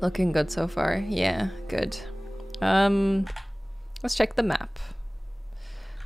Looking good so far. Yeah, good. Um, let's check the map.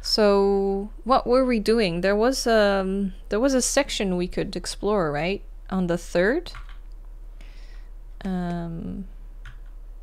So, what were we doing? There was um there was a section we could explore, right? On the third. Um,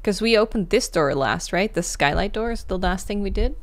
because we opened this door last, right? The skylight door is the last thing we did.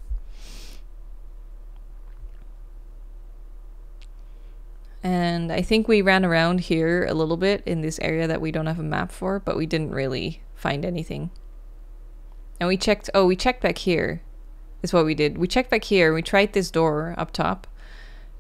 And I think we ran around here a little bit in this area that we don't have a map for, but we didn't really find anything. And we checked, oh, we checked back here, is what we did. We checked back here, we tried this door up top,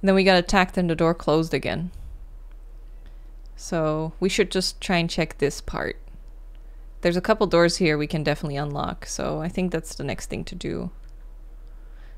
and then we got attacked and the door closed again. So we should just try and check this part. There's a couple doors here we can definitely unlock, so I think that's the next thing to do.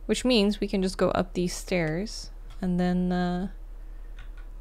Which means we can just go up these stairs, and then, uh,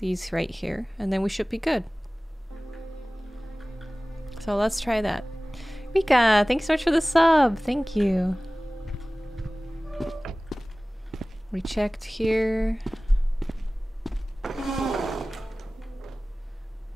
these right here, and then we should be good. So let's try that. Rika, thanks so much for the sub. Thank you. We checked here.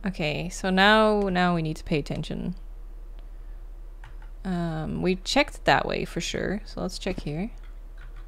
Okay, so now now we need to pay attention. Um, we checked that way for sure, so let's check here.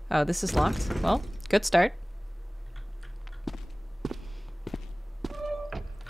Oh, this is locked. Well, good start.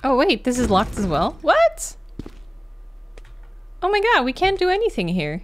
Oh wait, this is locked as well? What? Oh my god, we can't do anything here.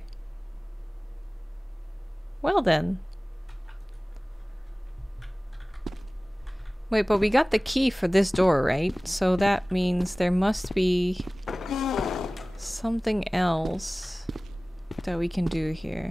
Well then. Wait, but we got the key for this door, right? So that means there must be something else that we can do here.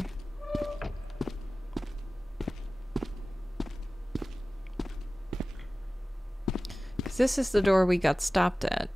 This is the door we got stopped at.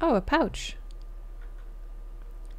Oh, a pouch.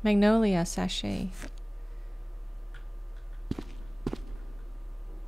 Magnolia sachet.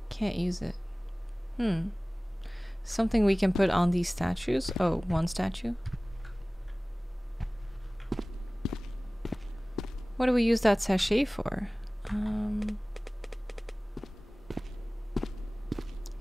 Can't use it. Hmm. Something we can put on these statues? Oh, one statue. What do we use that sachet for? Um,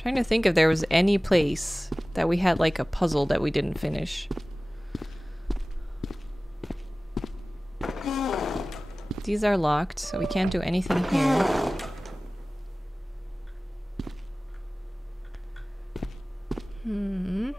trying to think if there was any place that we had like a puzzle that we didn't finish. These are locked, so we can't do anything here. Hmm.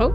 Oh.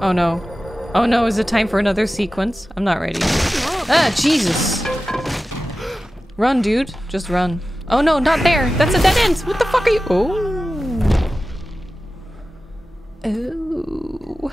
Oh no. Oh no, is it time for another sequence? I'm not ready. Ah, Jesus! Run, dude. Just run. Oh no, not there! That's a dead end! What the fuck are you- Oh! Oh.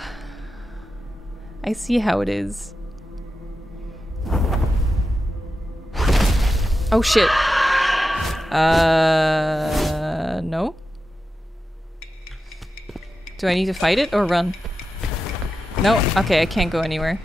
I see how it is. Oh shit. Uh, no? Do I need to fight it or run? No? Okay, I can't go anywhere.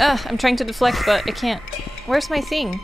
Ah, I'm trying to deflect, but I can't. Where's my thing?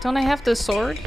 Don't I have the sword?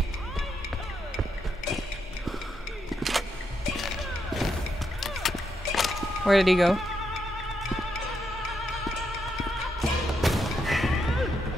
Where did he go?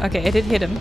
Okay, I did hit him.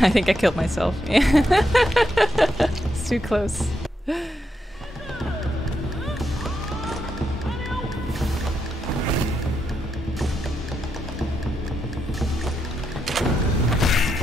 I think I killed myself. it's too close.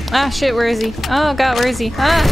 Ah, shit, where is he? Oh god, where is he? Ah!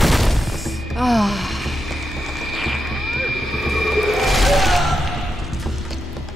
Oh.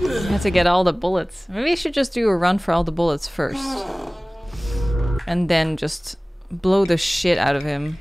I have to get all the bullets. Maybe I should just do a run for all the bullets first. And then just blow the shit out of him.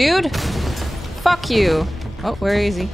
Dude! Fuck you! Oh, where is he?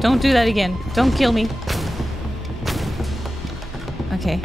Don't do that again. Don't kill me. Okay.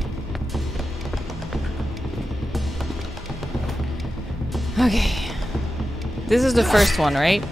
Okay. This is the first one, right?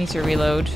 Need to reload.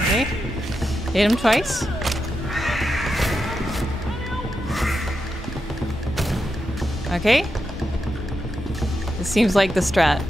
Okay. Hit him twice. Okay. This seems like the strat.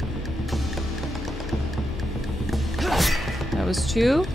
That was two.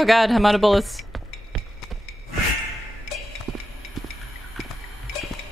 Oh god, I'm out of bullets.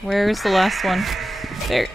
Where's the last one? There.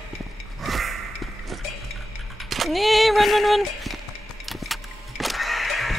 Nee, run, run, run.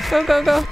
Go, go, go.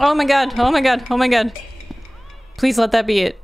Oh my god, oh my god, oh my god. Please let that be it.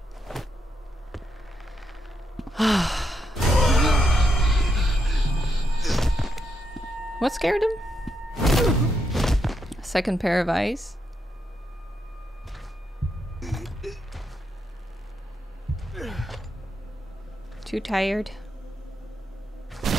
Second pair of eyes. Too tired.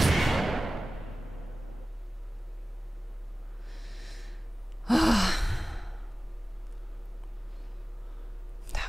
that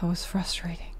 was frustrating.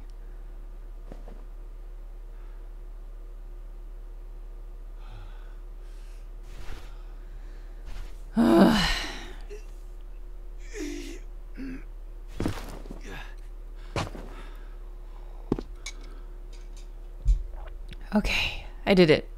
Okay, I did it.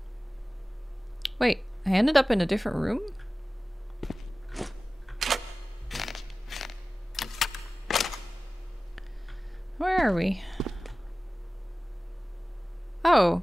Wait, I ended up in a different room? Where are we? Oh.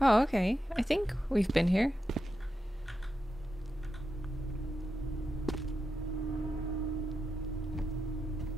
Oh, okay. I think we've been here.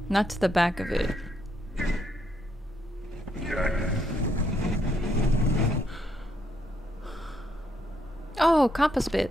Not to the back of it. Oh, compass bit.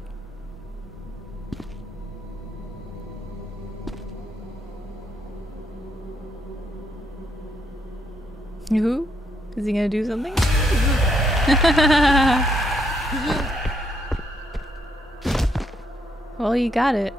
Who? Is he gonna do something? well, you got it.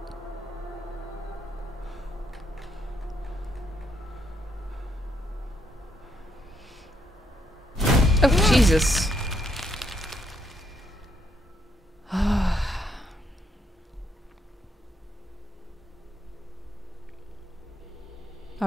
Oh, Jesus.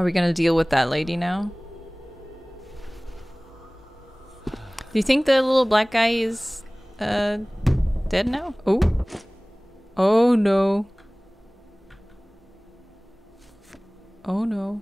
Are we gonna deal with that lady now? Do you think the little black guy is uh dead now? Oh. Oh no. Oh no.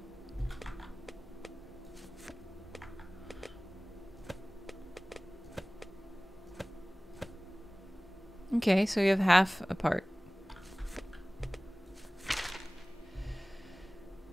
Okay, so you have half apart.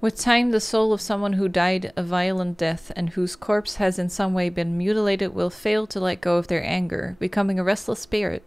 With time, the soul of someone who died a violent death and whose corpse has in some way been mutilated will fail to let go of their anger, becoming a restless spirit.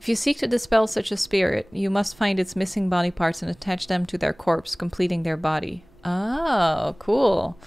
If you seek to dispel such a spirit, you must find its missing body parts and attach them to their corpse, completing their body. Oh, cool.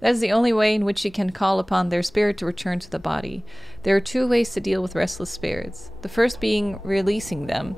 That is the only way in which you can call upon their spirit to return to the body. There are two ways to deal with restless spirits. The first being releasing them.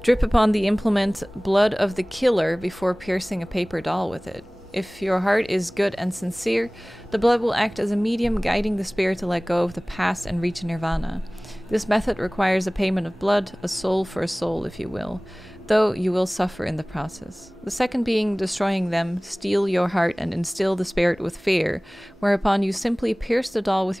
Drip upon the implement blood of the killer before piercing a paper doll with it. If your heart is good and sincere, the blood will act as a medium guiding the spirit to let go of the past and reach nirvana. This method requires a payment of blood, a soul for a soul, if you will. though you will suffer in the process. The second being destroying them, steal your heart and instill the spirit with fear, whereupon you simply pierce the doll with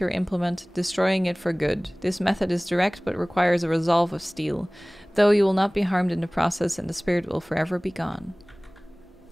your implement, destroying it for good. This method is direct but requires a resolve of steel, though you will not be harmed in the process and the spirit will forever be gone.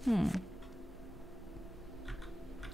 Hmm.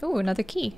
Oh, another key.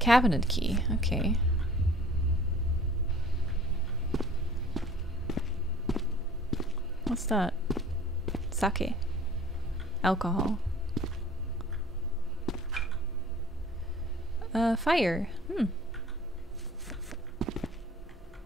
Cabinet key, okay. What's that? Sake. Alcohol. Uh, fire. Hmm.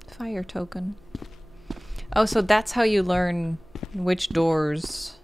Fire token. Oh, so that's how you learn which doors...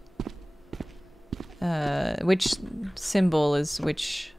Uh, which symbol is which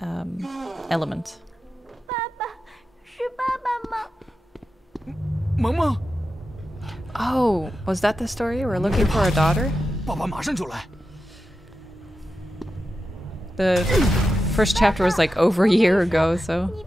um, element? Mama. Oh, was that the story? We're looking for a daughter? The first chapter was like over a year ago, so.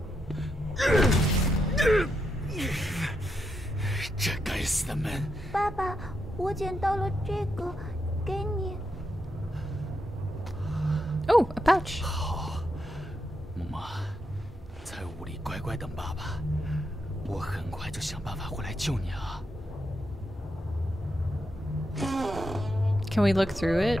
Look through it?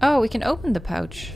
Oh, we can open the pouch.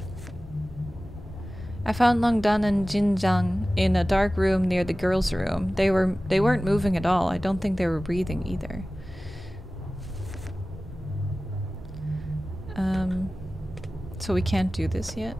I found Long Dan and Jinjiang in a dark room near the girls' room. They were they weren't moving at all. I don't think they were breathing either. Um so we can't do this yet.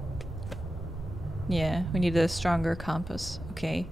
Yeah, we need a stronger compass. Okay.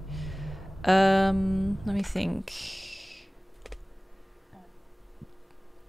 Um let me think.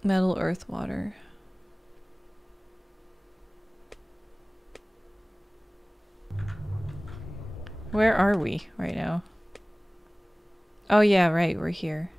Metal, earth, water. Where are we right now? Oh yeah, right, we're here.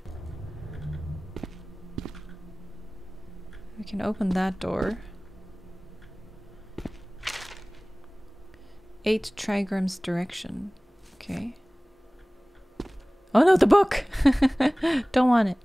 We can open that door. Eight trigrams direction. Okay. Oh no, the book! Don't want it.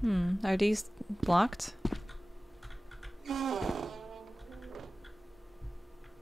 Hmm, are these blocked?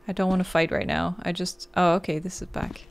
I don't want to fight right now. I just... Oh, okay, this is back.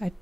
I...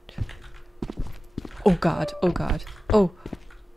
Oh god, oh god. Oh,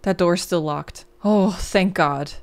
that door's still locked. Oh, thank god.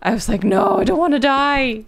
I was like, no, I don't want to die!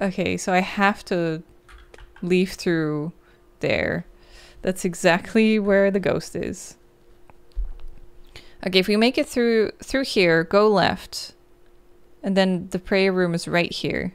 Okay, so I have to leave through there. That's exactly where the ghost is. Okay, if we make it through through here, go left. And then the prayer room is right here.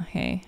Okay.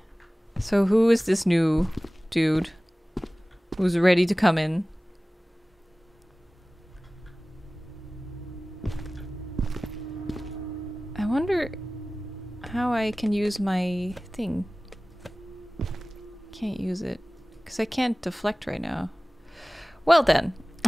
So who is this new dude who's ready to come in? I wonder how I can use my thing. Can't use it. Because I can't deflect right now. Well then.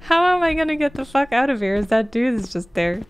How am I gonna get the fuck out of here? Is that dude is just there?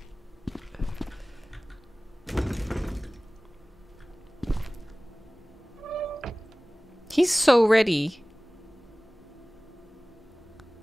He's so ready.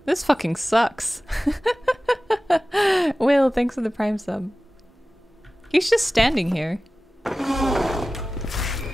This fucking sucks. Will, thanks for the prime sub. He's just standing here.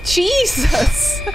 Jesus!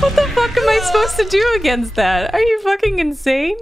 what the fuck am I supposed to do against that? Are you fucking insane?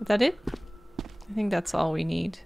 Is that it? I think that's all we need.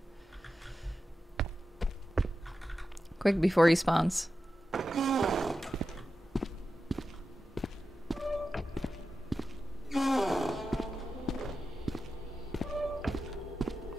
Quick before he spawns.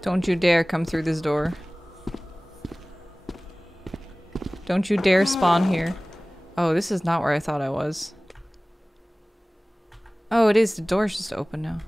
Don't you dare come through this door. Don't you dare spawn here. Oh, this is not where I thought I was. Oh, it is. The door's just open now.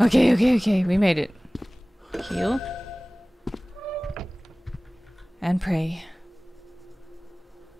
Okay, okay, okay. We made it. Heal. And pray.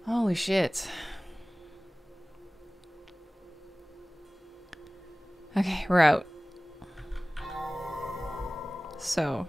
Holy shit. Okay, we're out. So,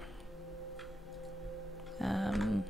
um,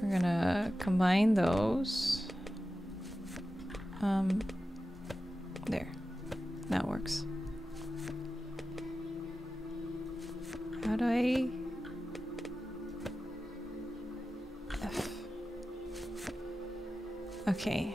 we're gonna combine those. Um, there. That works. How do I... F. Okay.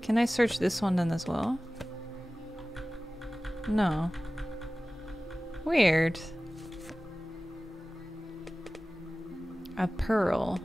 Can I search this one then as well? No. Weird. A pearl.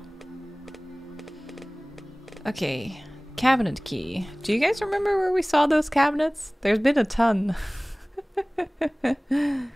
Okay. Cabinet key. Do you guys remember where we saw those cabinets? There's been a ton.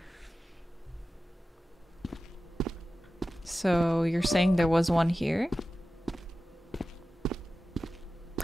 so you're saying there was one here?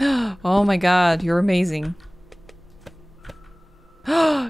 oh my god, you're amazing.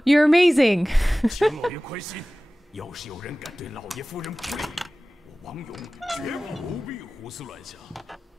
You're amazing! 请老爷宽心，要是有人敢对老爷夫人不利，我王勇绝不不必胡思乱想。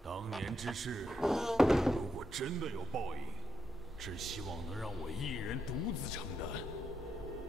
当年之事，如果真的有报应，只希望能让我一人独自承担，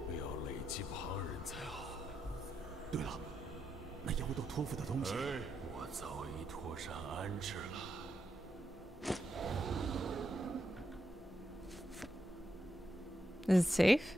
不要累及旁人才好。对了，那妖道托付的东西，哎，我早已妥善安置了。Is it safe?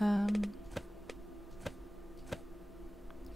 Um.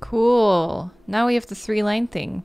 Cool. Now we have the three line thing.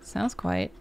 Sounds quiet.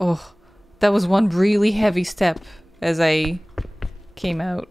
Oh, that was one really heavy step as I came out.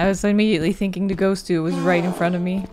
I was immediately thinking the ghost dude was right in front of me.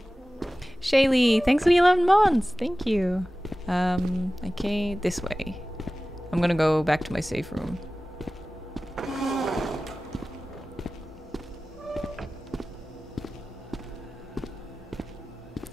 Shaylee, thanks for the 11 months. Thank you. Um, okay, this way. I'm gonna go back to my safe room.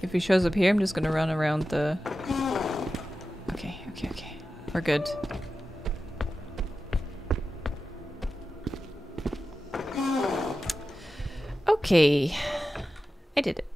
If he shows up here, I'm just gonna run around the... Okay, okay, okay. We're good. Okay. I did it.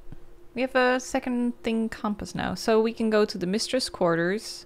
We have a second thing compass now. So we can go to the mistress quarters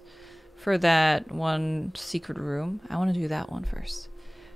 for that one secret room. I want to do that one first.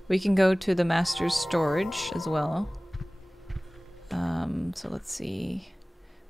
We can go to the master's storage as well. Um, so let's see.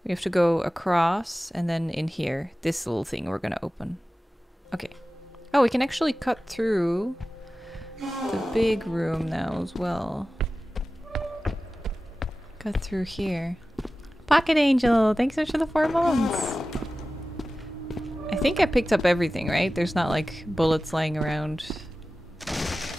We have to go across and then in here. This little thing we're going to open. Okay. Oh, we can actually cut through the big room now as well. Cut through here. Pocket Angel, thanks so much for the four months. I think I picked up everything, right? There's not like bullets lying around.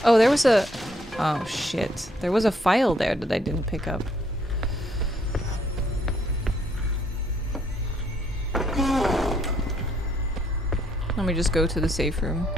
Oh, there was a... Oh, shit. There was a file there that I didn't pick up. Let me just go to the safe room.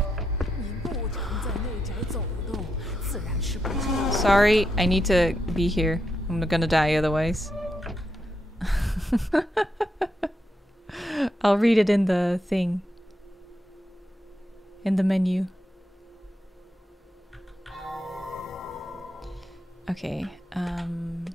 Sorry, I need to be here. I'm gonna die otherwise. I'll read it in the thing. In the menu. Okay, um...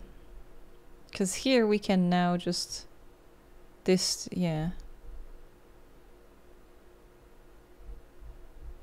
Because here we can now just... This, yeah.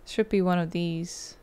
Should be one of these.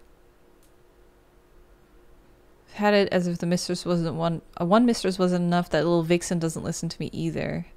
Had it as if the mistress wasn't one. Uh, one mistress wasn't enough. That little vixen doesn't listen to me either.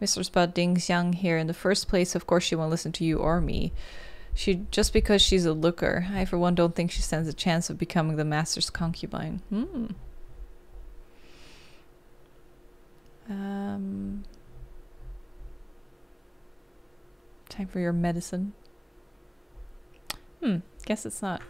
Mistress Bud Ding Xiang here. In the first place, of course, she won't listen to you or me. She just because she's a looker. I, for one, don't think she stands a chance of becoming the master's concubine. Hmm. Um. Time for your medicine. Hmm. Guess it's not.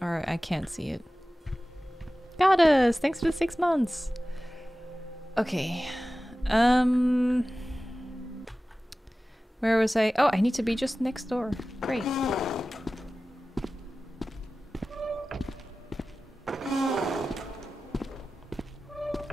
Or I can't see it. Us! Thanks for the six months! Okay. Um... Where was I? Oh, I need to be just next door. Great.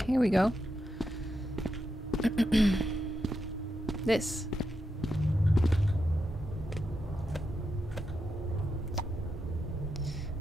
Here we go. this.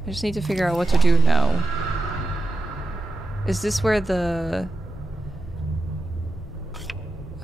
I just need to figure out what to do now. Is this where the...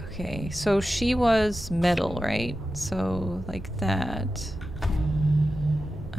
Okay, so she was metal, right? So, like that.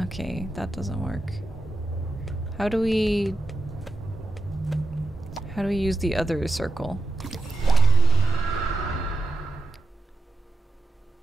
Okay, that doesn't work. How do we... How do we use the other circle?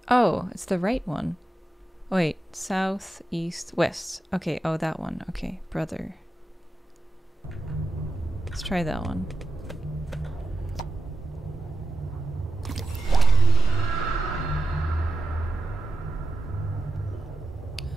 Oh, it's the right one. Wait, south, east, west. Okay, oh, that one. Okay, brother. Let's try that one.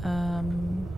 Um,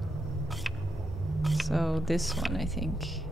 so this one, I think.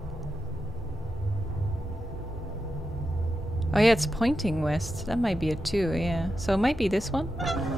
Oh yeah, it's pointing west. That might be a two, yeah. So it might be this one.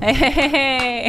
Hey, hey,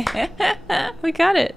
hey, hey, we got it.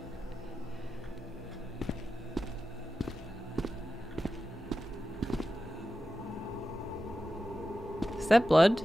Is that blood?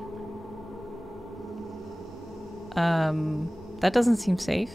Um, that doesn't seem safe.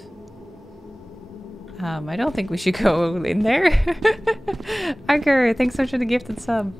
Um, I don't think we should go in there. Arger, thanks so much for the gifted sub.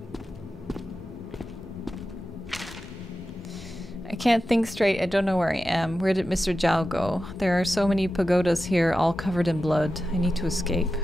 I can't think straight. I don't know where I am. Where did Mr. Zhao go? There are so many pagodas here, all covered in blood. I need to escape.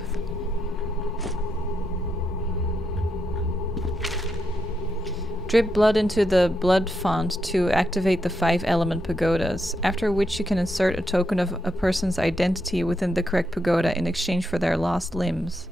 Drip blood into the blood font to activate the five element pagodas, after which you can insert a token of a person's identity within the correct pagoda in exchange for their lost limbs.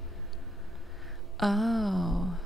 Oh.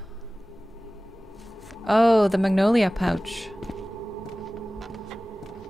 Oh, the magnolia pouch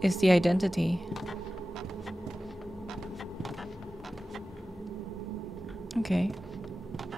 is the identity. Okay.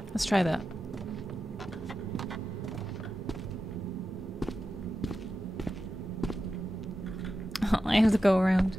Let's try that. I have to go around.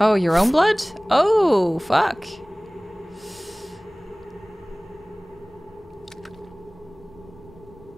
Oh, your own blood? Oh, fuck.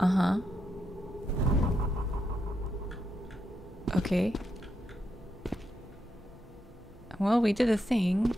Uh-huh. Okay. Well, we did a thing.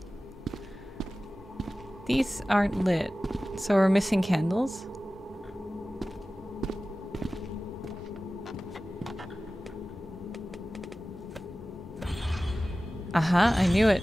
These aren't lit, so we're missing candles. Aha, I knew it.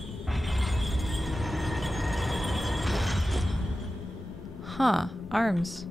Huh, arms.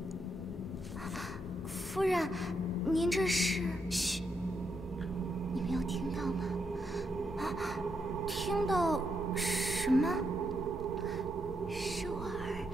夫人，您这是？嘘，你没有听到吗？啊，听到什么？是我儿，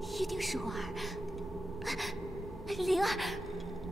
一定是我儿。灵儿，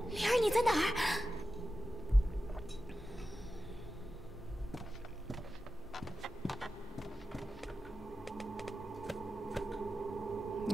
灵儿，你在哪儿？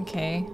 Okay.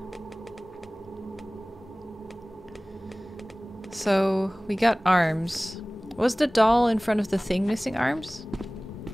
So, we got arms. Was the doll in front of the thing missing arms?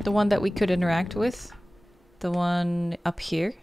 The one that we could interact with? The one up here?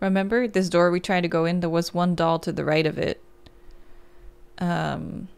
Remember this door we tried to go in? There was one doll to the right of it. Um,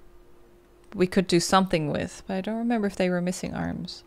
we could do something with, but I don't remember if they were missing arms.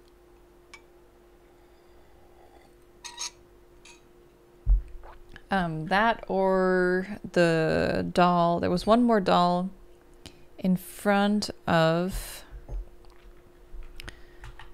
Um, that or the doll. There was one more doll in front of.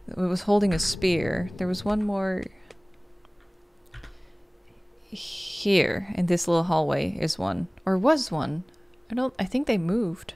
It was holding a spear. There was one more here in this little hallway is one or was one. I don't I think they moved.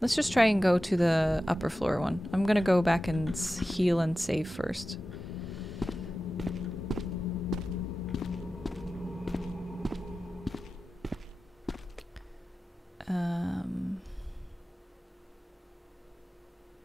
Let's just try and go to the upper floor one. I'm to go back and heal and save first.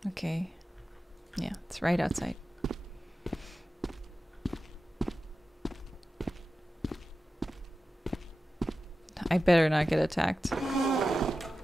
Okay. Yeah, it's right outside. I better not get attacked.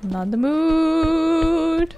Not the mood.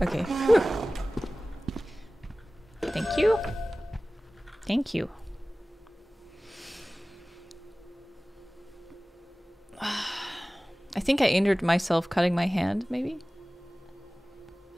Okay. Whew. Thank you. Thank you. I think I injured myself cutting my hand, maybe?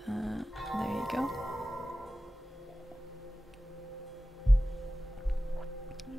Uh, there you go.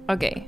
Okay.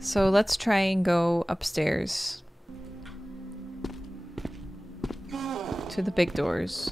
So let's try and go upstairs. To the big doors.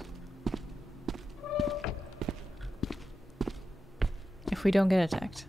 If we don't get attacked.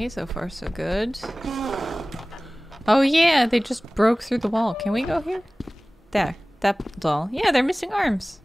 Okay, so far so good. Oh yeah, they just broke through the wall. Can we go here? There, that doll. Yeah, they're missing arms.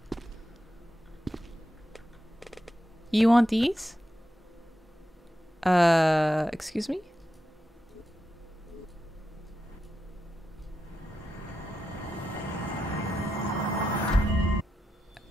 You want these? Uh, excuse me?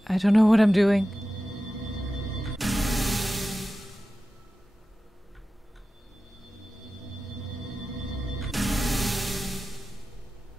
I don't know what I'm doing.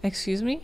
Excuse me?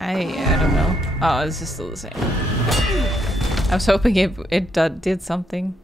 I I don't know. Oh, this is still the same. I was hoping it it did something.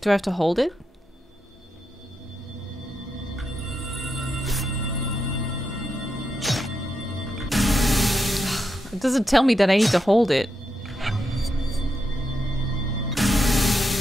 Do I have to hold it? Doesn't tell me that I need to hold it.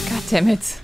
God damn it.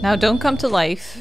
Now don't come to life.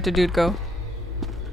Where'd the dude go?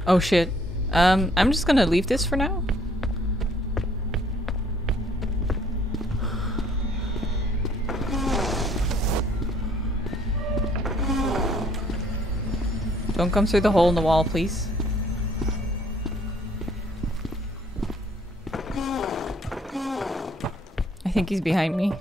Oh shit. Um, I'm just gonna leave this for now. Don't come through the hole in the wall, please. I think he's behind me.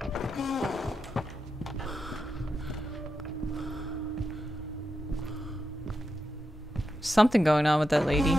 Something going on with that lady.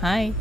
Hi.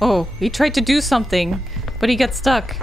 Oh, he tried to do something, but he got stuck.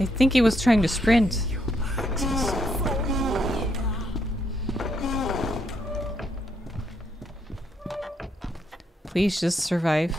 I think he was trying to sprint. Please just survive.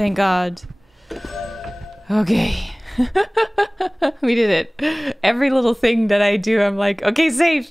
Thank God. Okay. we did it. Every little thing that I do, I'm like, okay, safe.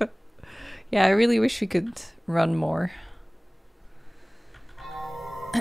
Yeah, I really wish we could run more.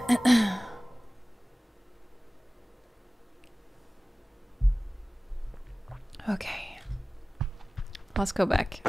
okay. Let's go back.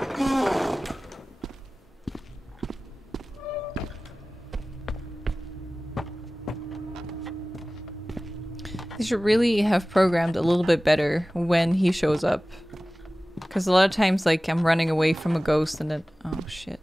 They should really have programmed a little bit better when he shows up. Because a lot of times, like, I'm running away from a ghost and then... Oh, shit.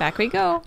Back we go.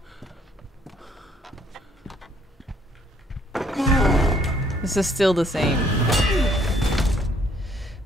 This is still the same.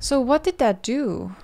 So what did that do?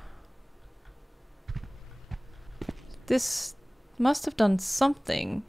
This must have done something.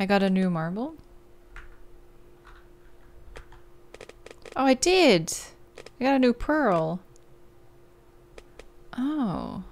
I got a new marble. Oh, I did. I got a new pearl. Oh.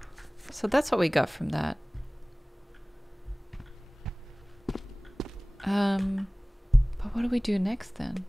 So that's what we got from that. Um, but what do we do next then?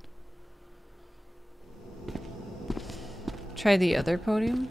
Try the other podium?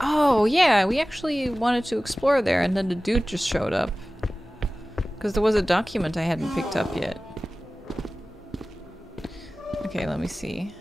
Oh, yeah, we actually wanted to explore there and then the dude just showed up. Because there was a document I hadn't picked up yet. Okay, let me see.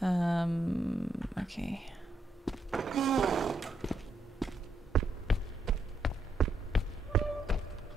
Um, okay.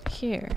Here.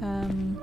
Um,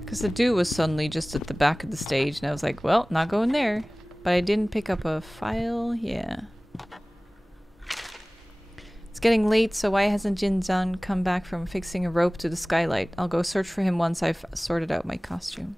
because the dew was suddenly just at the back of the stage, and I was like, well, not going there. But I didn't pick up a file. Yeah. It's getting late, so why hasn't Jinzan come back from fixing a rope to the skylight? I'll go search for him once I've sorted out my costume.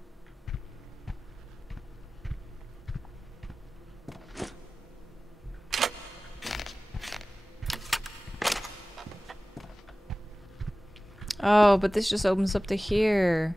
Oh, but this just opens up to here.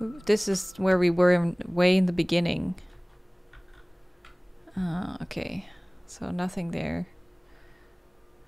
This is where we were in, way in the beginning. Uh, okay. So nothing there.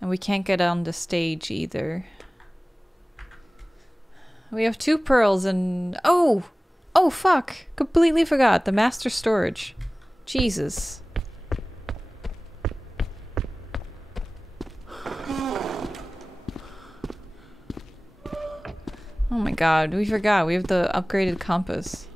And we can't get on the stage either. We have two pearls and... Oh! Oh, fuck! Completely forgot. The master storage. Jesus. Oh my god, we forgot. We have the upgraded compass.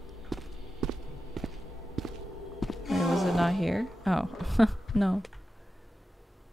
Wait, was it not here? Oh. no.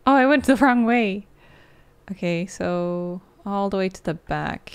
Oh, I went the wrong way. Okay, so all the way to the back.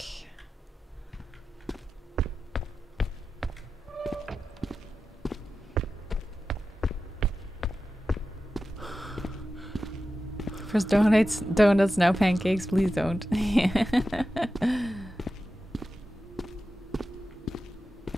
First donuts, donuts, now pancakes. Please don't.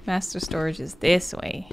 Master storage is this way.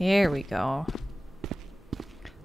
Here we go.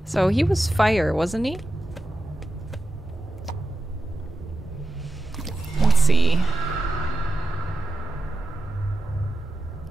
So he was fire, wasn't he? Let's see.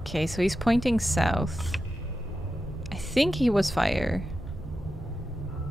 Okay, so he's pointing south. I think he was fire.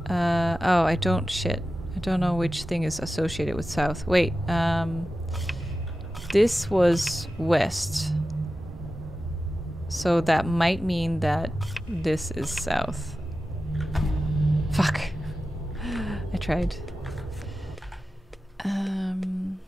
Uh, oh, I don't shit. I don't know which thing is associated with south. Wait, um, this was west. So that might mean that this is south. Fuck. I tried. Um,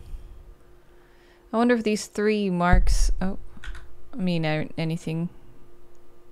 I wonder if these three marks... Oh, mean anything.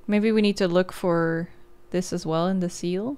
Maybe we need to look for this as well in the seal?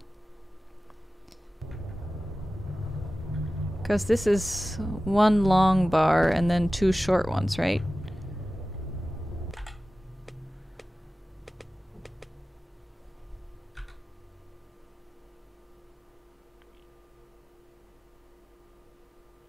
Because this is one long bar and then two short ones, right?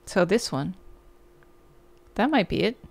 So this one. That might be it.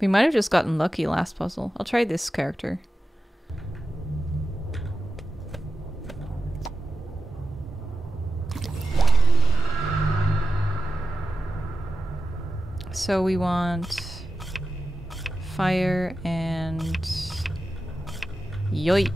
We might have just gotten lucky last puzzle. I'll try this character. So we want fire and yoit.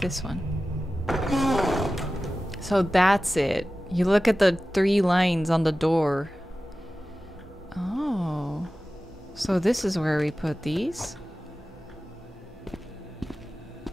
This one. So that's it. You look at the three lines on the door. Oh. So this is where we put these.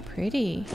Pretty.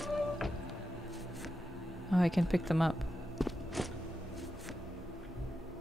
Oh, I can pick them up.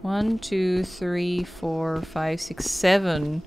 One, two, three, four, five, six, seven.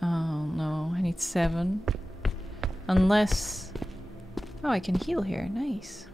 Oh no, I need seven. Unless... Oh, I can heal here. Nice.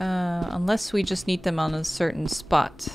Uh, unless we just need them on a certain spot.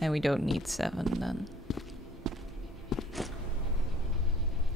And we don't need seven then.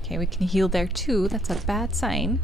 Okay, we can heal there too. That's a bad sign.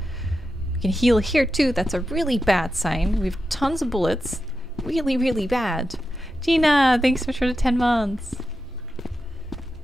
We can heal here too. That's a really bad sign. We have tons of bullets. Really, really bad. Gina, thanks so much for the 10 months.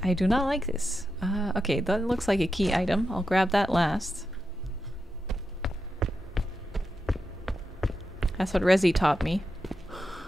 I do not like this. Uh, okay, that looks like a key item. I'll grab that last. That's what Resi taught me.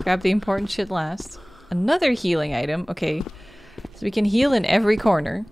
Grab the important shit last. Another healing item. Okay. So we can heal in every corner.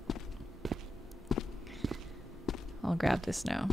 I'll grab this now.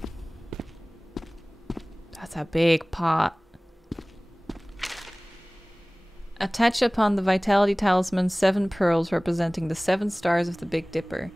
That's a big pot. Attach upon the Vitality Talisman seven pearls representing the seven stars of the Big Dipper.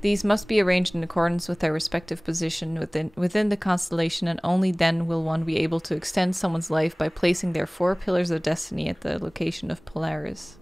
These must be arranged in accordance with their respective position within, within the constellation, and only then will one be able to extend someone's life by placing their four pillars of destiny at the location of Polaris.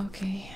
Okay.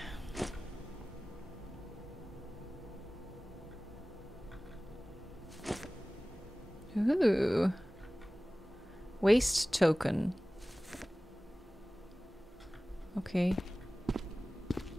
Ooh. Waste token. Okay.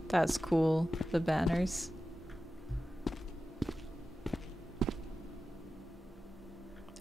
That's cool. The banners.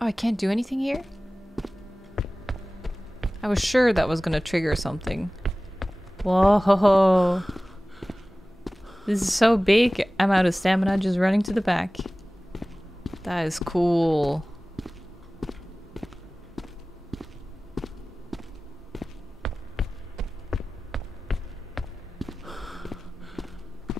Oh, I can't do anything here? I was sure that was gonna trigger something. Whoa. This is so big, I'm out of stamina just running to the back. That is cool.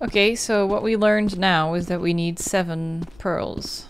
Okay, so what we learned now is that we need seven pearls.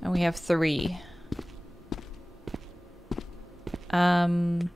And we have three. Um,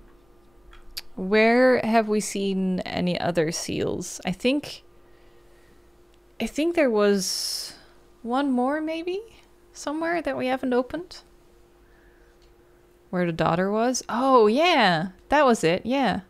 where have we seen any other seals? I think... I think there was one more, maybe? Somewhere that we haven't opened? Where the daughter was? Oh, yeah! That was it, yeah.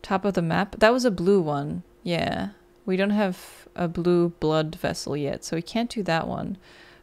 Top of the map. That was a blue one. Yeah. We don't have a blue blood vessel yet, so we can't do that one.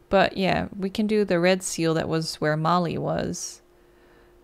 But yeah, we can do the red seal that was where Molly was.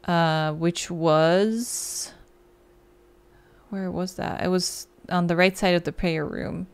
Uh, which was... Where was that? It was on the right side of the prayer room.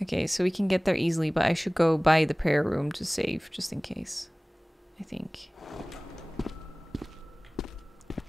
Okay, so we can get there easily, but I should go by the prayer room to save, just in case. I think.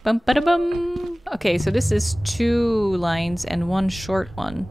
Bum ba da bum. Okay, so this is two lines and one short one.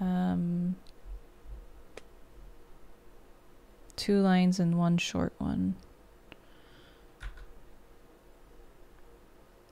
Um, two lines and one short one.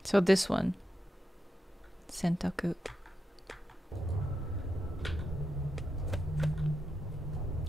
So this one. Sentaku.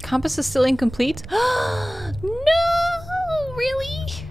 Compass is still incomplete? no! Really?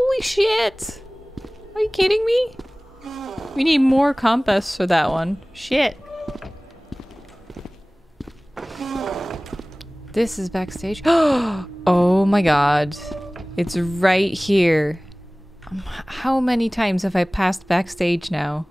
Holy shit! Are you kidding me? We need more compass for that one. Shit. This is backstage. oh my god. It's right here. Um, how many times have I passed backstage now?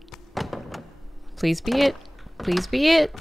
Please be it. Please be it.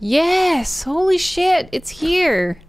Yes! Holy shit! It's here!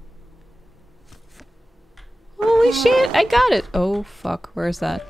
Holy shit! I got it! Oh fuck, where's that?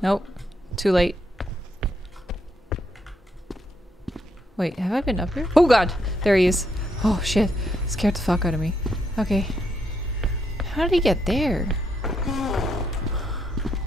Nope. Too late. Wait, have I been up here? Oh god! There he is. Oh shit. Scared the fuck out of me. Okay. How did he get there?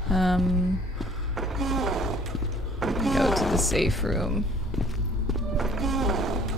Um... Go to the safe room.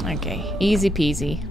Okay, easy peasy.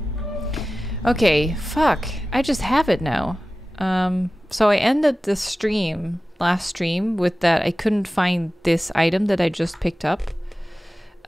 Okay, fuck. I just have it now. Um, so I ended the stream, last stream, with that I couldn't find this item that I just picked up.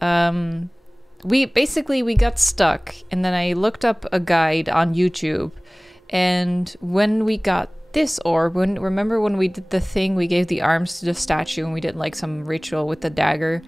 Um, we basically we got stuck and then I looked up a guide on YouTube and when we got this orb, when remember when we did the thing we gave the arms to the statue and we did like some ritual with the dagger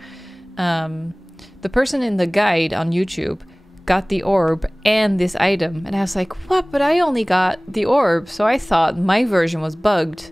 um, the person in the guide on YouTube got the orb and this item and I was like what but I only got the orb so I thought my version was bugged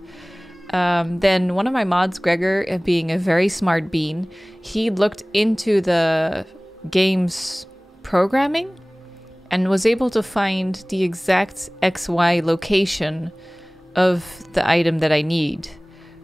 um, then one of my mods Gregor uh, being a very smart bean he looked into the game's programming and was able to find the exact XY location of the item that I need,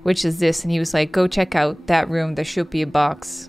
which is this. And he was like, go check out that room. There should be a box.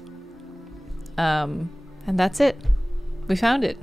Um, and that's it. We found it.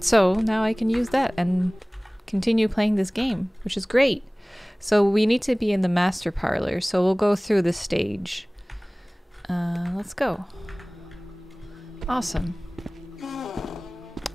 So now I can use that and continue playing this game, which is great. So we need to be in the master parlor. So we'll go through the stage. Uh, let's go. Awesome.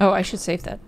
Oh, I should save that.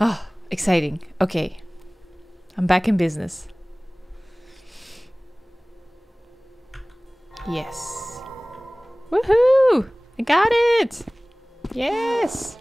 oh, exciting. Okay. I'm back in business. Yes. Woohoo! I got it! Yes!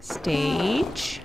Stage.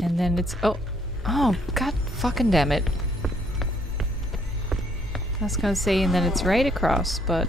And then it's... Oh! Oh, god fucking damn it. I was gonna say, and then it's right across, but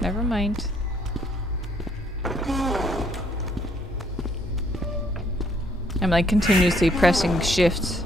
never mind. I'm like continuously pressing shift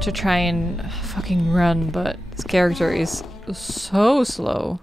to try and fucking run, but this character is so slow.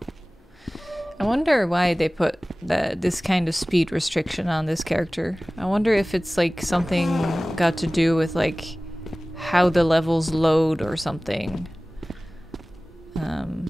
I wonder why they put that this kind of speed restriction on this character. I wonder if it's like something got to do with like how the levels load or something. Um,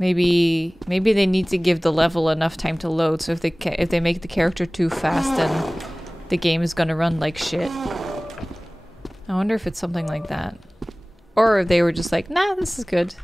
maybe maybe they need to give the level enough time to load. So if they if they make the character too fast, then the game is gonna run like shit. I wonder if it's something like that, or they were just like, nah, this is good.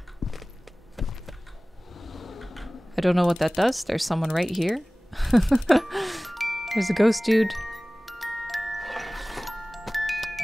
I don't know what that does. There's someone right here. There's a ghost dude.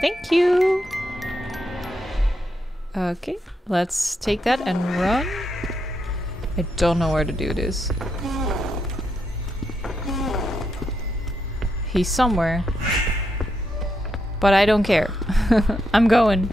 Thank you. Okay, let's take that and run. I don't know where to do this. He's somewhere. But I don't care. I'm going.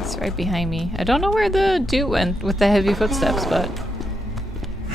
It's right behind me. I don't know where the dude went with the heavy footsteps, but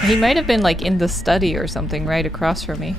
he might have been like in the study or something right across from me.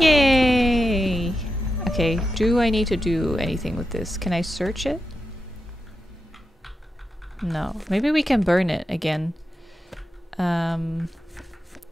Yay! Okay, do I need to do anything with this? Can I search it? No. Maybe we can burn it again. Um,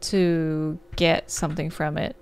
to get something from it.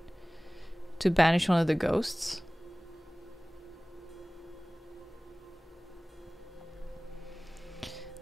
To banish one of the ghosts.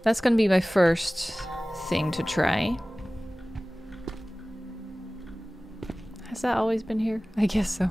That's gonna be my first thing to try. Has that always been here? I guess so.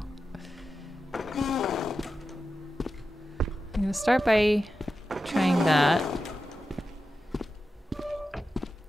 I'm gonna start by trying that.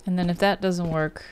And then if that doesn't work,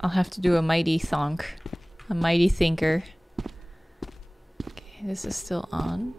I'll have to do a mighty thonk. A mighty thinker. Okay, this is still on.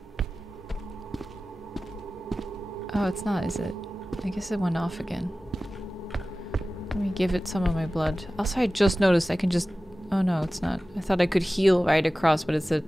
Oh, it's not, is it? I guess it went off again. Let me give it some of my blood. Also, I just noticed I can just... Oh no, it's not. I thought I could heal right across, but it's a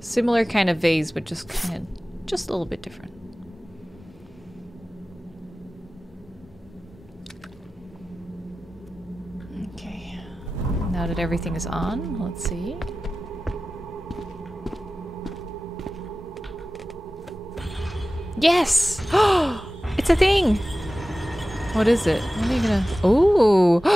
similar kind of vase, but just kind of... Just a little bit different. Okay Now that everything is on, let's see. Yes! it's a thing! What is it? What are you gonna... Oh!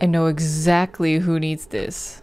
I know exactly who needs this.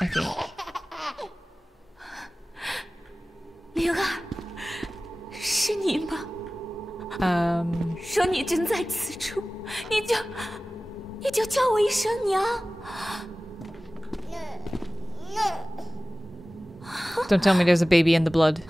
I think. 灵儿，是你吗？ Um, 说你真在此处，你就你就叫我一声娘。 don't tell me there's a baby in the blood.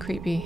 Creepy.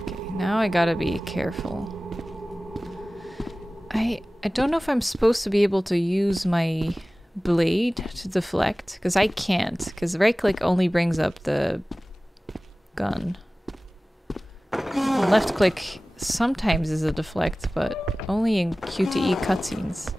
Okay, now I gotta be careful. I I don't know if I'm supposed to be able to use my blade to deflect, because I can't, because right click only brings up the gun. Left click sometimes is a deflect, but only in QTE cutscenes.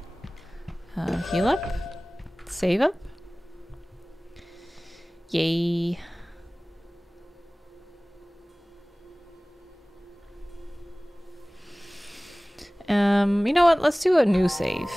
Uh, heal up? Save up? Yay. Um, you know what? Let's do a new save.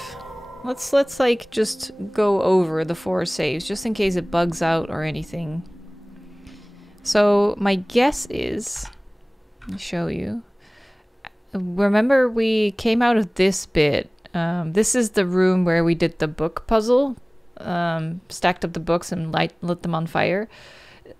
Let's let's like just go over the four saves just in case it bugs out or anything. So my guess is, let me show you. Remember we came out of this bit. Um, this is the room where we did the book puzzle. Um, stacked up the books and light lit them on fire.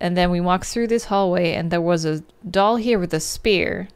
And then we walked through this hallway and there was a doll here with a spear.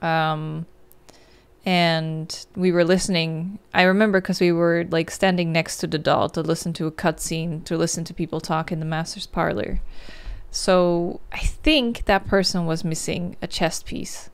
Um, and we were listening. I remember because we were like standing next to the doll to listen to a cutscene, to listen to people talk in the master's parlor. So I think that person was missing a chest piece.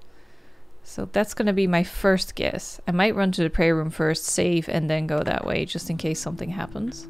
So that's gonna be my first guess. I might run to the prayer room first, save, and then go that way, just in case something happens.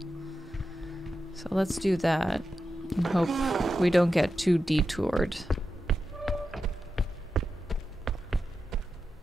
So let's do that. And hope we don't get too detoured.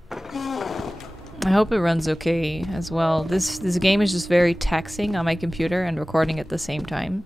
I hope it runs okay as well. This this game is just very taxing on my computer and recording at the same time.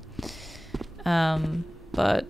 Um, but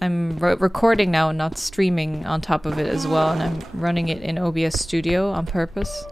I'm re recording now and not streaming on top of it as well, and I'm running it in OBS Studio on purpose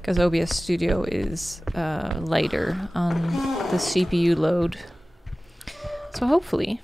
because OBS Studio is uh, lighter on the CPU load. So hopefully,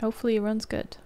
hopefully it runs good.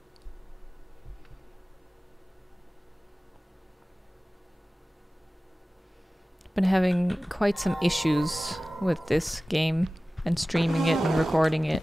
Been having quite some issues with this game and streaming it and recording it,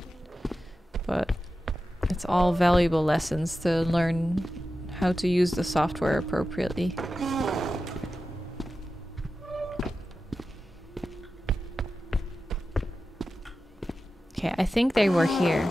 but it's all valuable lessons to learn how to use the software appropriately. Okay, I think they were here.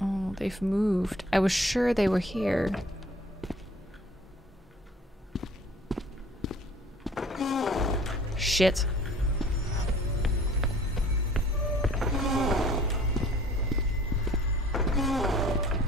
Oh, they've moved. I was sure they were here. Shit.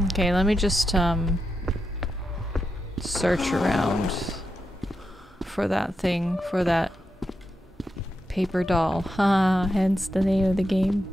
Okay, let me just um search around for that thing, for that paper doll. Ha, hence the name of the game.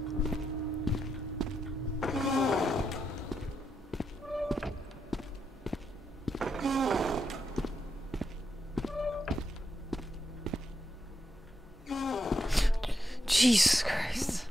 Jesus Christ.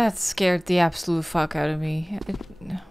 That scared the absolute fuck out of me.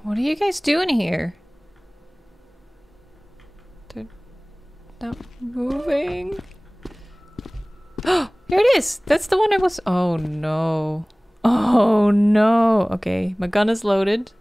What are you guys doing here? They're not moving. Oh, here it is. That's the one I was. Oh no. Oh no. Okay, my gun is loaded.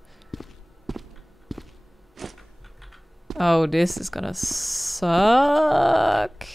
Oh, this is gonna suck.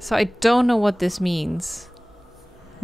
So I don't know what this means.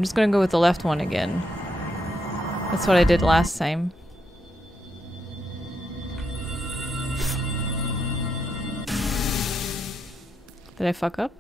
I'm just gonna go with the left one again. That's what I did last time. Did I fuck up?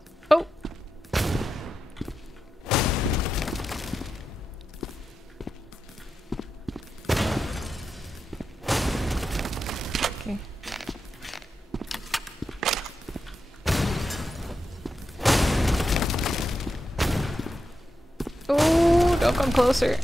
Closer.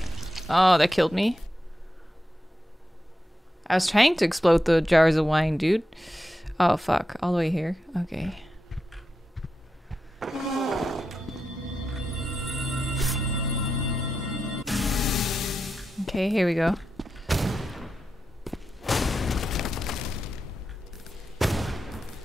Oh, that killed me. I was trying to explode the jars of wine, dude. Oh, fuck. All the way here. Okay. Okay, here we go.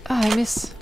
Oh, I miss.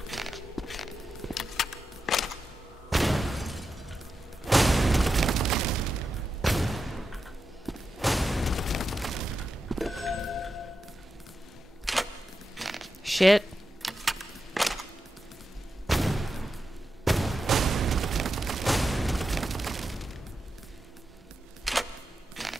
Shit.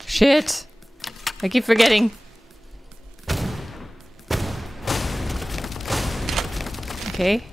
Shit. I keep forgetting. Okay.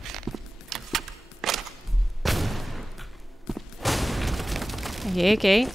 Okay, okay.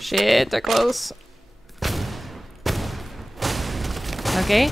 Shit, they're close. Okay.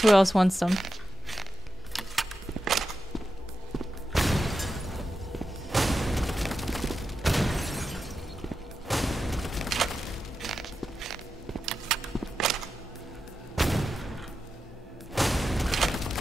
Who else wants them?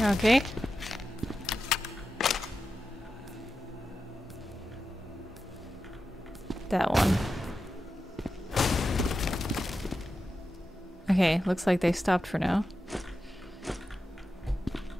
Okay. That one. Looks like they stopped for now.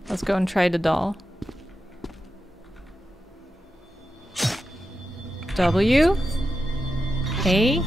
Let's go and try the doll. W A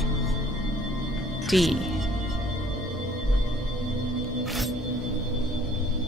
D.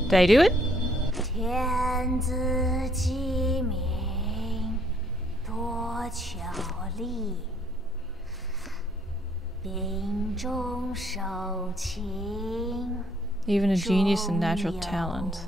Did I do it? Even a genius and natural talent.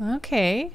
Okay.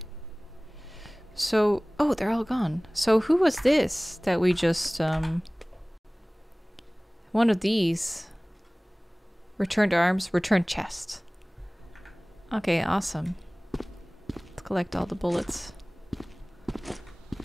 So, oh, they're all gone. So who was this that we just, um... One of these. Returned arms, returned chest. Okay, awesome. Let's collect all the bullets.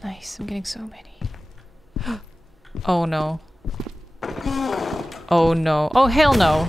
Nice, I'm getting so many. oh no. Oh no. Oh hell no.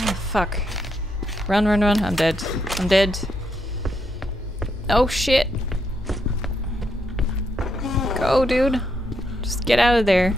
Oh, fuck. Run, run, run. I'm dead. I'm dead. Oh shit. Go, dude. Just get out of there.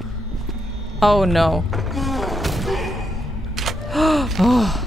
Oh no. oh.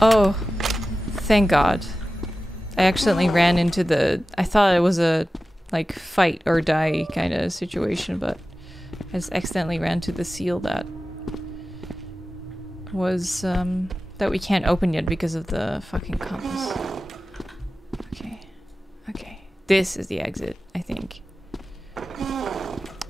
Oh. Thank God. I accidentally ran into the... I thought it was a, like, fight or die kind of situation, but I just accidentally ran to the seal that was, um, that we can't open yet because of the fucking compass. Okay. Okay. This is the exit, I think.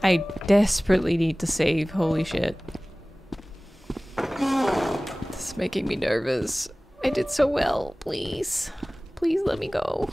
I desperately need to save. Holy shit. This is making me nervous. I did so well. Please. Please let me go.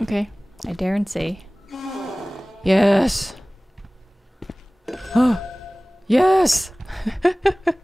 Okay, I daren't say. Yes! Oh, yes!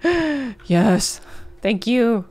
yes! Thank you!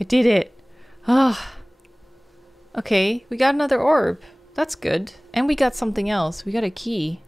I did it! Ah! Oh. Okay, we got another orb. That's good. And we got something else. We got a key.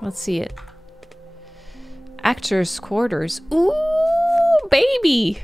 Let's see it. Actors' quarters. Ooh, baby.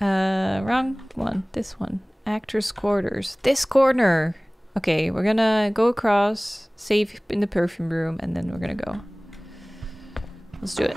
Uh, wrong one. This one. Actors' quarters. This corner. Okay, we're gonna go across, save in the perfume room, and then we're gonna go. Let's do it.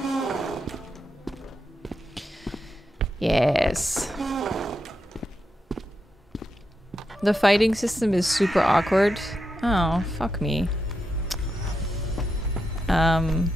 Yes. The fighting system is super awkward. Oh, fuck me. Um,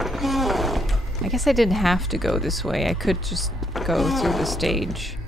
I guess I didn't have to go this way. I could just go through the stage.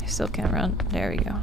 I still can't run. There we go.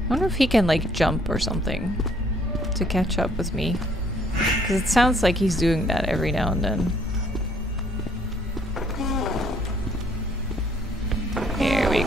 I wonder if he can like jump or something to catch up with me. Because it sounds like he's doing that every now and then.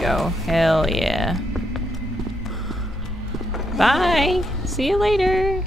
Go. Hell yeah. Bye! See you later!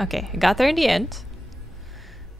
Okay, I got there in the end.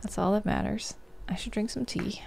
That's all that matters. I should drink some tea.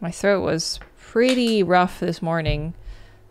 My throat was pretty rough this morning,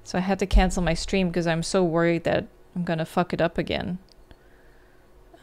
so I had to cancel my stream because I'm so worried that I'm gonna fuck it up again.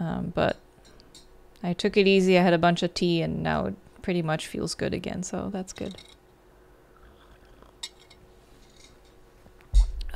Um, but I took it easy, I had a bunch of tea, and now it pretty much feels good again, so that's good.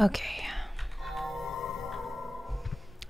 Okay.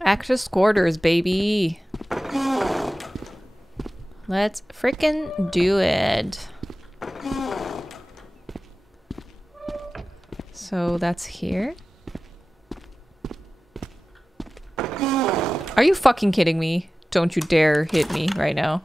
Actress quarters, baby. Let's frickin' do it. So that's here. Are you fucking kidding me? Don't you dare hit me right now.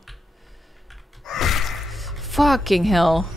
Fucking hell.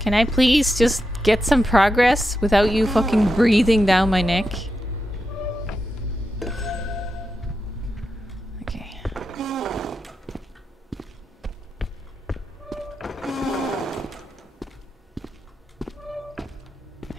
Can I please just get some progress without you fucking breathing down my neck? Okay.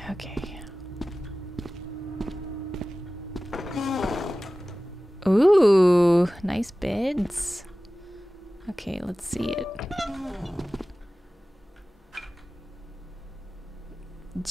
Okay. Ooh, nice beds. Okay, let's see it.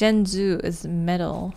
Genzu is metal.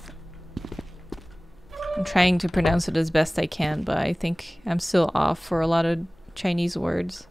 I'm trying to pronounce it as best I can, but I think I'm still off for a lot of Chinese words.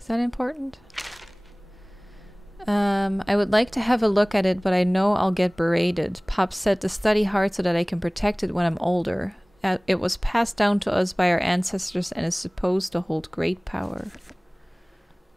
Is that important? Um, I would like to have a look at it, but I know I'll get berated. Pop said to study hard so that I can protect it when I'm older. Uh, it was passed down to us by our ancestors and is supposed to hold great power.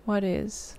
What is?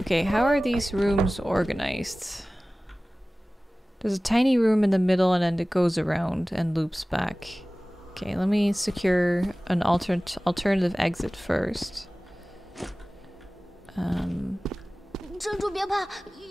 Okay, how are these rooms organized? There's a tiny room in the middle and then it goes around and loops back. Okay, let me secure an alternate alternative exit first. Um, 珍珠别怕，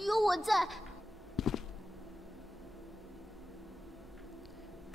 有我在。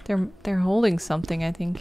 they're they're holding something, I think.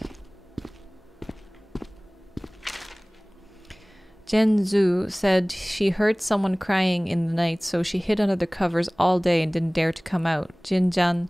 Zhu said she heard someone crying in the night, so she hid under the covers all day and didn't dare to come out. Jin Jan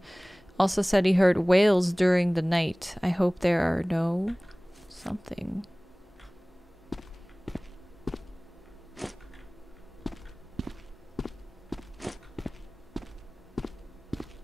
also said he heard wails during the night. I hope there are no something.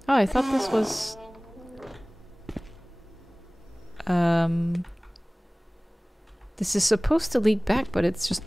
Oh, I thought this was um this is supposed to lead back, but it's just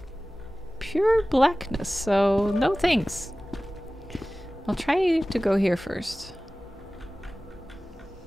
pure blackness, so no thanks. I'll try to go here first.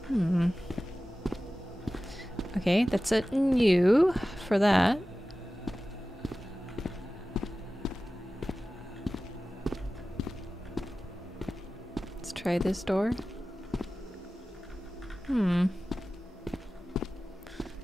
Hmm. Okay, that's a new for that. Let's try this door. Hmm.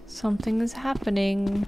Something is happening.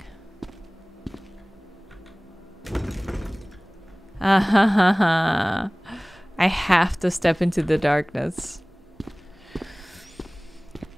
Ah. I have to step into the darkness.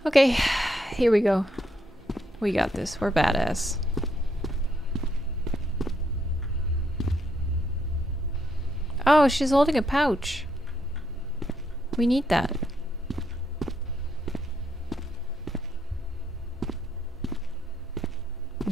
Okay, here we go. We got this. We're badass. Oh, she's holding a pouch. We need that.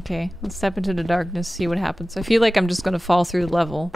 Okay, let's step into the darkness, see what happens. I feel like I'm just gonna fall through the level.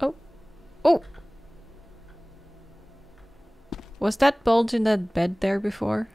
Oh. Oh! Was that bulge in that bed there before?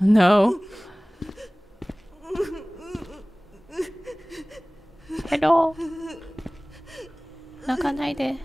No. Hello. 泣かないで。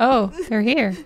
Oh, they're here.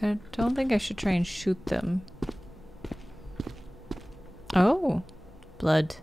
I don't think I should try and shoot them. Oh, blood.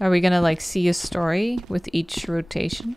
Are we gonna like see a story with each rotation?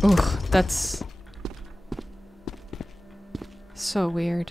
Ugh, that's so weird.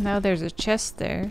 Now there's a chest there.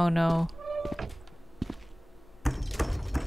Oh no.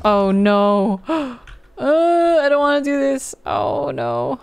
Oh no. uh, I don't want to do this. Oh no.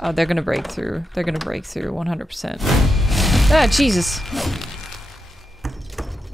Oh, they're gonna break through. They're gonna break through 100%. Ah, Jesus.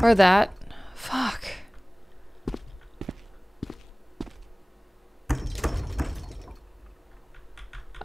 Or that. Fuck.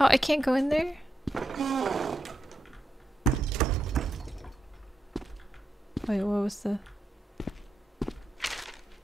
Oh, I can't go in there? Wait, what was the...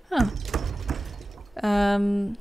Huh. Um...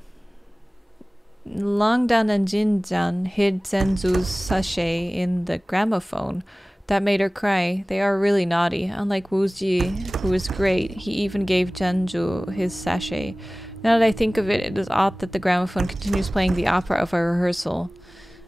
Longdan and Jinjan hid Zenzu's sachet in the gramophone. That made her cry. They are really naughty. Unlike Wu Wuji, who is great, he even gave Genju his sachet. Now that I think of it, it is odd that the gramophone continues playing the opera of our rehearsal.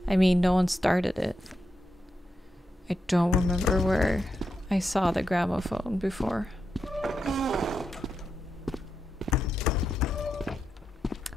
I mean, no one started it. I don't remember where I saw the gramophone before.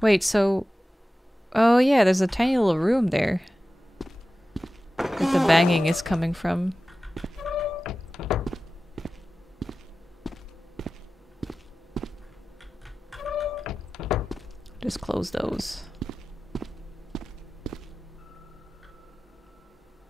Wait, so... Oh yeah, there's a tiny little room there. That the banging is coming from. Just close those.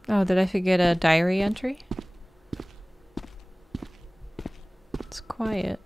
Oh, did I forget a diary entry? It's quiet.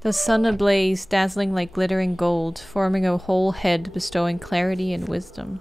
The sun ablaze, dazzling like glittering gold, forming a whole head, bestowing clarity and wisdom.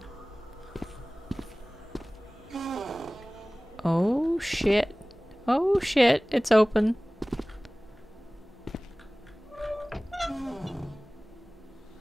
Oh shit. Oh shit, it's open.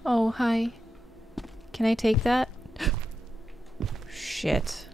Oh, hi. Can I take that? shit.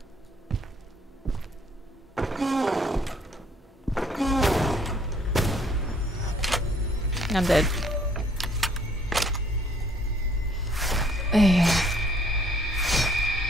I'm dead.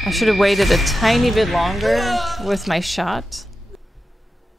I should have waited a tiny bit longer with my shot.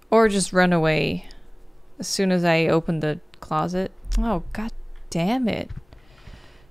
Or just run away as soon as I open the closet. Oh, god damn it.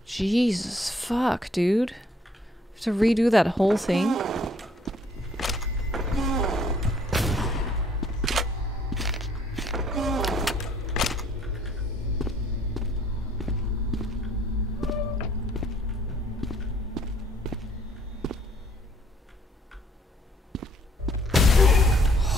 Jesus fuck, dude. I have to redo that whole thing.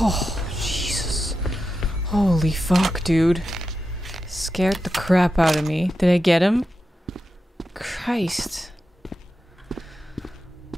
Oh, Jesus. Holy fuck, dude. Scared the crap out of me. Did I get him? Christ.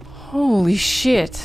Holy shit.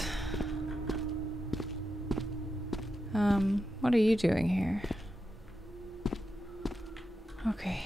Um, what are you doing here? Okay.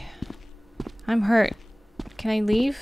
I'm hurt. Can I leave?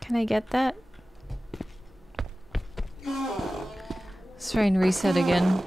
Can I get that? Let's try and reset again.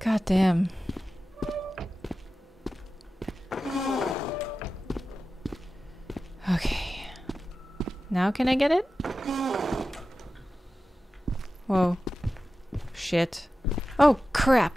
God damn. Okay. Now can I get it? Whoa. Shit. Oh, crap!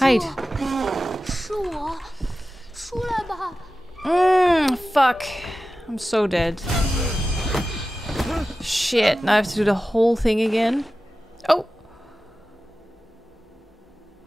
Hide. Mmm, fuck. I'm so dead. Shit, now I have to do the whole thing again. Oh!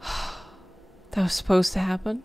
That was supposed to happen.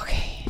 Okay.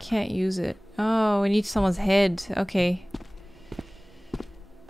Can't use it. Oh, we need someone's head. Okay.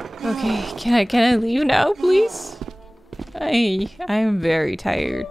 Okay, can I can I leave now, please? I I'm very tired.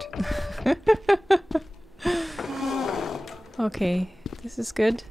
okay, this is good.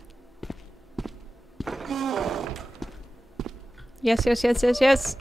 Yes, yes, yes, yes, yes.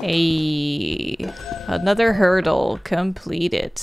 Hey, another hurdle completed.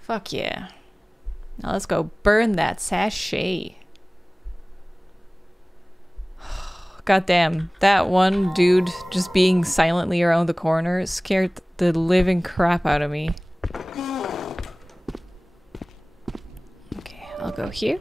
Fuck yeah. Now let's go burn that sachet. Goddamn, that one dude just being silently around the corner scared the living crap out of me. Okay, I'll go here.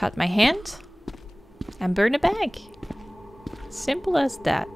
Cut my hand and burn a bag. Simple as that.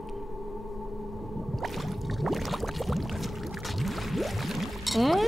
Hmm?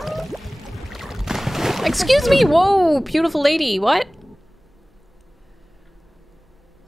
Excuse me! Whoa! Beautiful lady, what?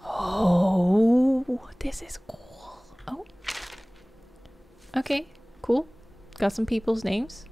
Oh, this is cool. Oh. Okay, cool. Got some people's names.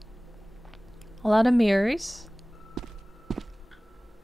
A lot of mirrors.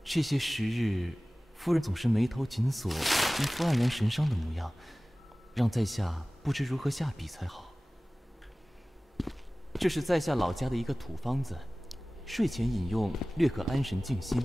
这些时日， 夫人总是眉头紧锁，一副黯然神伤的模样，让在下不知如何下笔才好。这是在下老家的一个土方子，睡前饮用略可安神静心。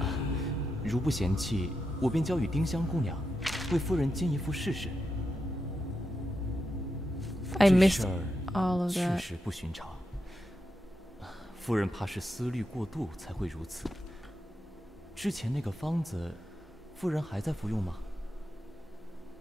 啊，如不嫌弃，我便交与丁香姑娘，为夫人煎一副试试。Missed 事儿 all of 确.实不寻常。夫人怕是思虑过度才会如此。之前那个方子，夫人还在服用吗？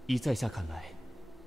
依在下看来，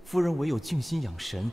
夫人唯有静心养神，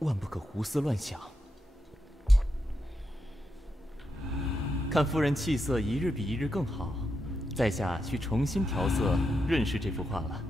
万不可胡思乱想。看夫人气色一日比一日更好，在下需重新调色认识这幅画了。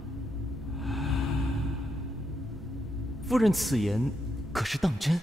夫人此言可是当真？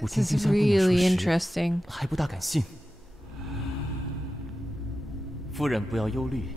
我听丁香姑娘说时.还不大敢信。夫人不要忧虑，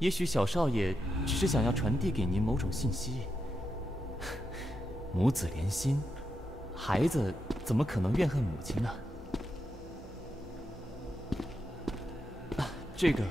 也许小少爷只是想要传递给您某种信息。母子连心，孩子怎么可能怨恨母亲呢？这个，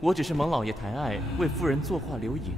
我只是蒙老爷抬爱，为夫人作画留影，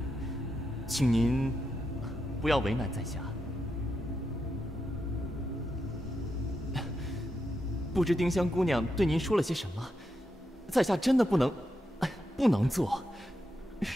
请您不要为难在下。不知丁香姑娘对您说了些什么，在下真的不能，哎，不能做。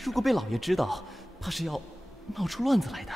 如果被老爷知道，怕是要闹出乱子来的。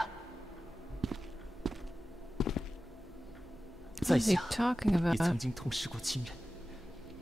在下也曾经痛失过亲人，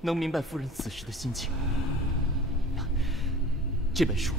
能明白夫人此时的心情。这本书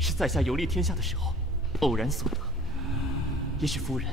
是在下游历天下的时候偶然所得，也许夫人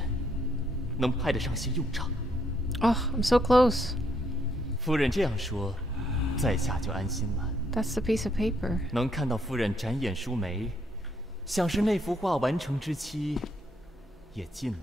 能派得上些用场。Oh, I'm so close. 夫人这样说，在下就安心了。 That's the piece of paper. 能看到夫人展眼舒眉，想是那幅画完成之期也近了。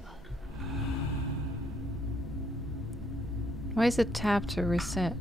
Why is it tap to reset?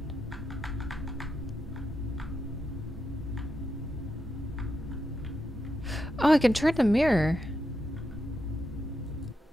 Oh, I can turn the mirror.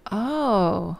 Oh.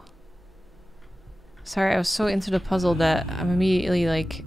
Sorry, I was so into the puzzle that I'm immediately like.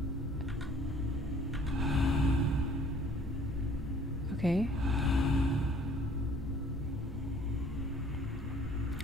Okay.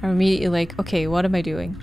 I'm immediately like, okay, what am I doing?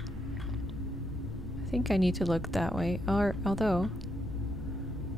I think I need to look that way. Or although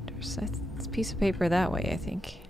there's a piece of paper that way, I think.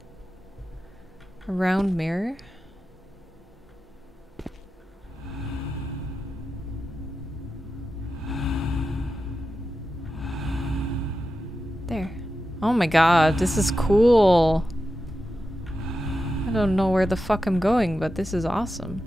A round mirror. There. Oh my god, this is cool. I don't know where the fuck I'm going, but this is awesome.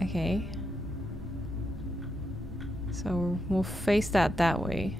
Okay. So we'll face that that way.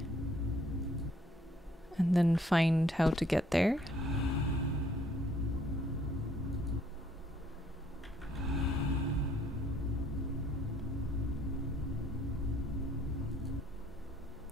And then find how to get there.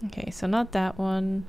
Okay, so not that one.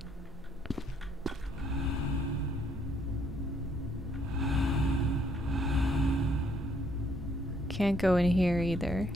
Can't go in here either.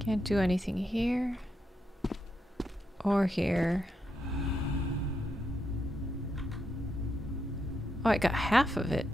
Can't do anything here. Or here. Oh, I got half of it.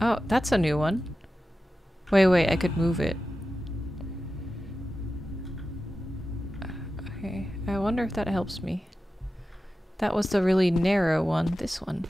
Oh, that's a new one. Wait, wait, I could move it. Okay, I wonder if that helps me. That was the really narrow one. This one.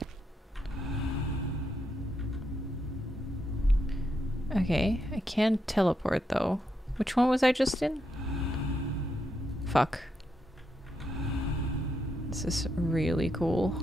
Okay, I can teleport though. Which one was I just in? Fuck. This is really cool.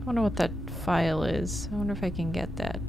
I wonder what that file is. I wonder if I can get that.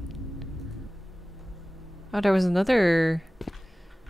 Oh, there was another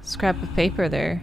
scrap of paper there.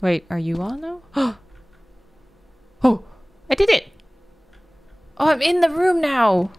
Wait, are you on now? oh, I did it! Oh, I'm in the room now!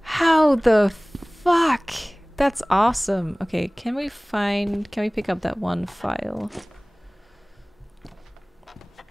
How the fuck? That's awesome. Okay, can we find... Can we pick up that one file?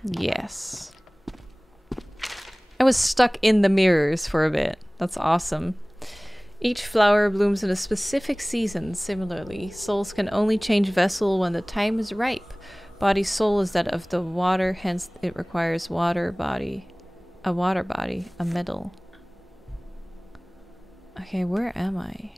Yes. I was stuck in the mirrors for a bit. That's awesome. Each flower blooms in a specific season. Similarly, souls can only change vessel when the time is ripe. Body soul is that of the water, hence it requires water body. A water body, a metal. Okay, where am I?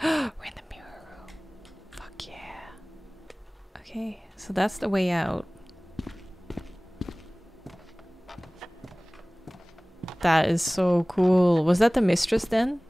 We're in the mirror room. Fuck yeah. Okay, so that's the way out. That is so cool. Was that the mistress then?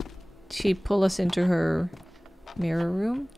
She pull us into her mirror room?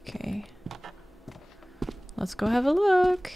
Okay. Let's go have a look.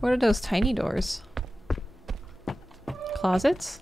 What are those tiny doors? Closets?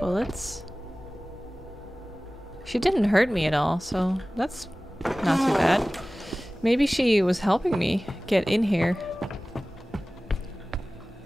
Bullets? She didn't hurt me at all, so that's not too bad. Maybe she was helping me get in here.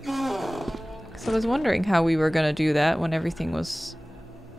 So I was wondering how we were gonna do that when everything was...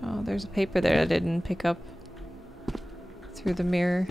Oh, there's a paper there I didn't pick up through the mirror.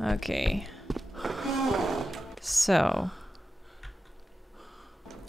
Okay. So...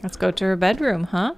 Let's go to her bedroom, huh?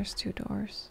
There's two doors.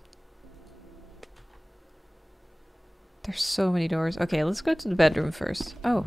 There's so many doors. Okay, let's go to the bedroom first. Oh.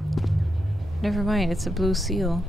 Never mind, it's a blue seal.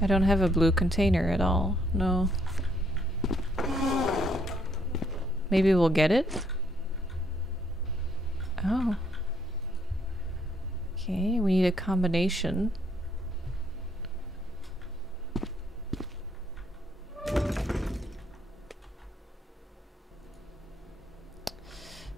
I don't have a blue container at all. No. Maybe we'll get it? Oh. Okay, we need a combination.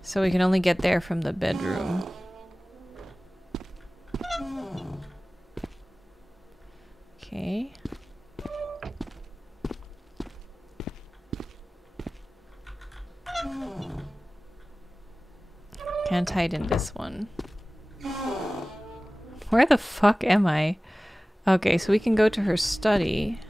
So we can only get there from the bedroom. Okay. Can't hide in this one. Where the fuck am I? Okay, so we can go to her study.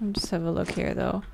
I'll just have a look here though.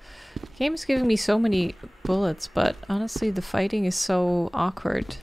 Game's giving me so many bullets, but honestly the fighting is so awkward.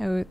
I would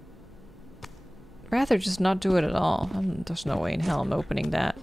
rather just not do it at all. Um, there's no way in hell I'm opening that.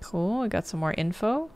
Cool, I got some more info.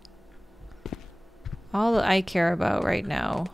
All that I care about right now.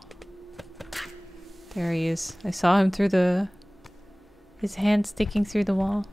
There he is. I saw him through the... His hand sticking through the wall.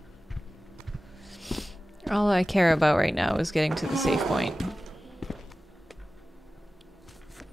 All I care about right now is getting to the safe point.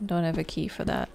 Don't have a key for that.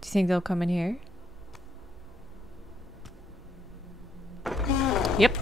Do you think they'll come in here? Yep.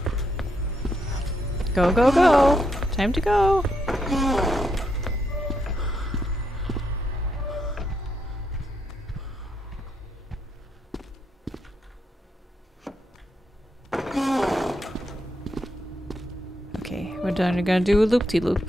Go, go, go! Time to go! We're gonna do a loop-de-loop.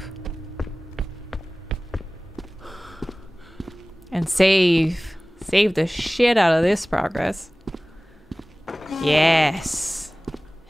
And save. Save the shit out of this progress. Yes.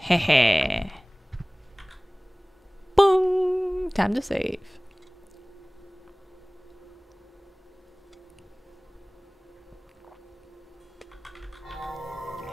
Hehe. Boom! Time to save.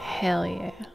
Hell yeah.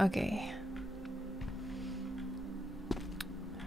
Okay.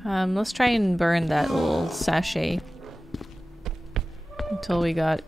Um, let's try and burn that little sachet. Until we got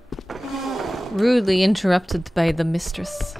rudely interrupted by the mistress.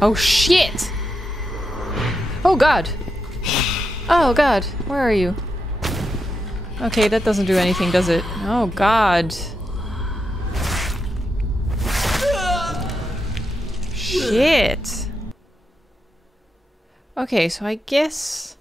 Oh shit! Oh god! Oh god, where are you? Okay, that doesn't do anything, does it? Oh god. Shit. Okay, so I guess...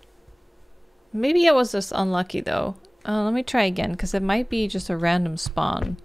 Maybe I was just unlucky though. Uh, let me try again, because it might be just a random spawn.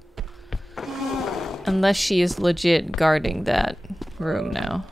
Unless she is legit guarding that room now.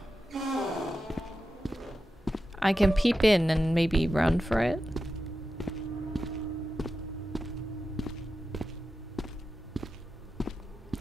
I can peep in and maybe run for it.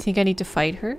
Think I need to fight her?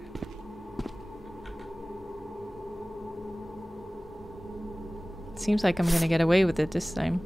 Seems like I'm gonna get away with it this time.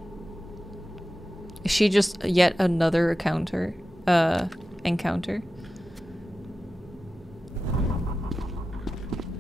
Is she just yet another encounter? Uh, encounter?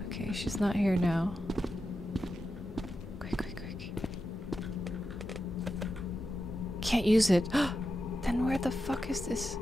Okay, she's not here now. Quick, quick, quick. Can't use it. then where the fuck is this?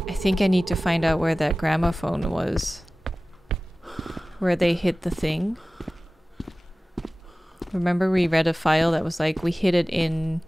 I think I need to find out where that gramophone was. Where they hit the thing. Remember we read a file that was like we hid it in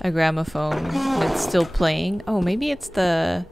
a gramophone and it's still playing. Oh, maybe it's the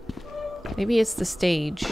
maybe it's the stage.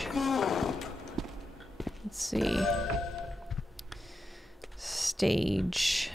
Let's see. Stage.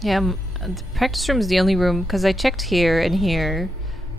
Yeah, the practice room is the only room because I checked here and here.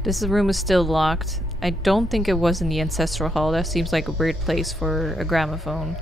This room is still locked. I don't think it was in the ancestral hall. That seems like a weird place for a gramophone.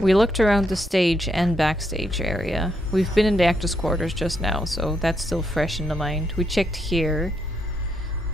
We looked around the stage and backstage area. We've been in the actors' quarters just now, so that's still fresh in the mind. We checked here,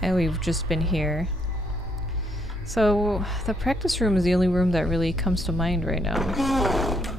and we've just been here. So, the practice room is the only room that really comes to mind right now.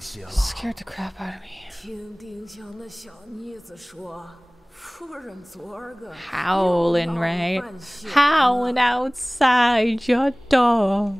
Scared the crap out of me. 听丁香那小妮子说，夫人昨儿个 Howling, 又闹 right? 半宿 Howling outside your door.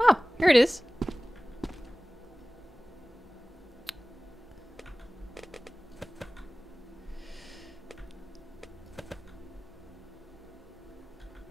Oh, here it is.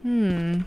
Hmm.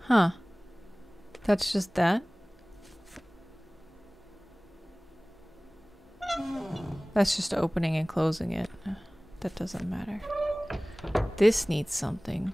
Huh. That's just that? That's just opening and closing it. That doesn't matter. This needs something.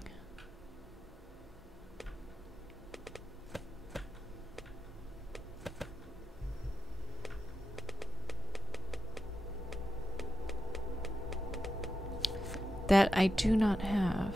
That I do not have.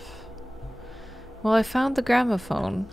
Well, I found the gramophone.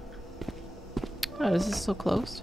Oh, this is still closed?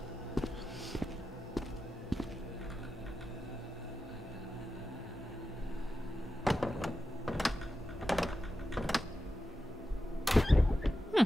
Hmm.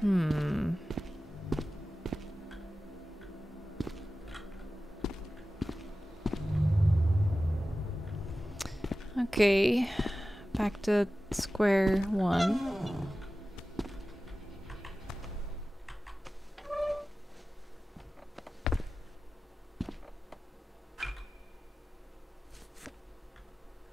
Hmm. Okay, back to square one.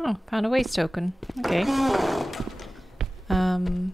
Oh, found a waste token. Okay. Um,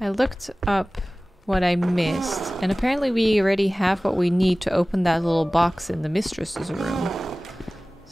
I looked up what I missed, and apparently we already have what we need to open that little box in the mistress's room.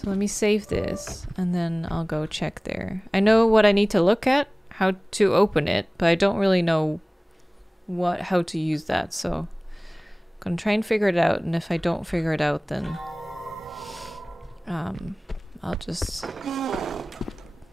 So let me save this, and then I'll go check there. I know what I need to look at, how to open it, but I don't really know what how to use that, so I'm gonna try and figure it out, and if I don't figure it out, then um, I'll just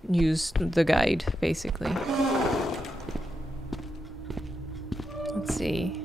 use the guide, basically. Let's see.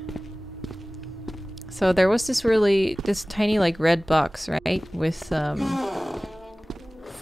So there was this really, this tiny like red box, right? With, um,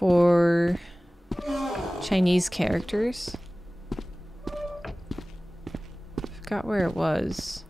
for Chinese characters. I Forgot where it was.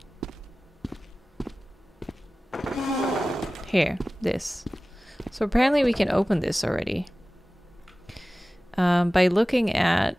Here, this. So apparently we can open this already. Um, by looking at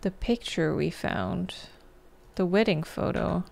the picture we found, the wedding photo.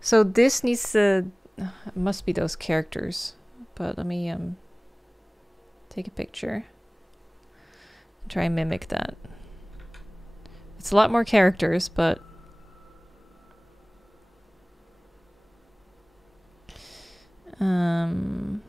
So this needs to it must be those characters. But let me um take a picture. And Try and mimic that. It's a lot more characters, but um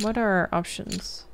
What are our options?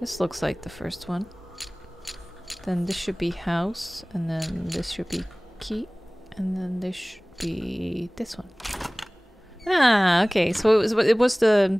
This looks like the first one. Then this should be house, and then this should be key, and then this should be this one. Ah, okay. So it was it was the.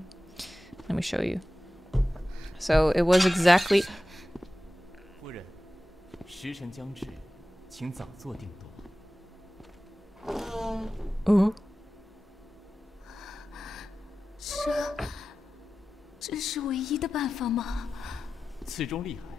Let me show you. So it was exactly 夫人，时辰将至，请早做定夺。 oh 这，这是唯一的办法吗？此中厉害，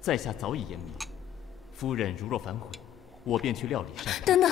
在下早已言明。夫人如若反悔，我便去料理善后。等等，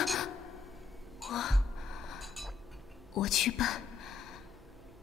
我，我去办，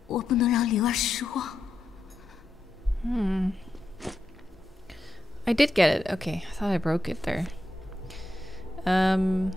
我不能让灵儿失望。 I did get it. Okay, I thought I broke it there. Um.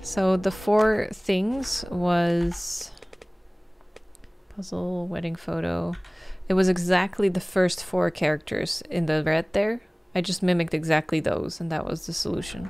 So the four things was puzzle, wedding photo. It was exactly the first four characters in the red there. I just mimicked exactly those, and that was the solution.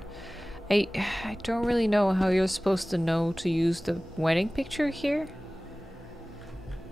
I I don't really know how you're supposed to know to use the wedding picture here.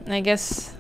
I guess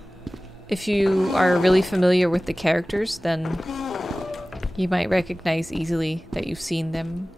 if you are really familiar with the characters, then you might recognize easily that you've seen them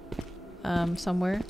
um, somewhere.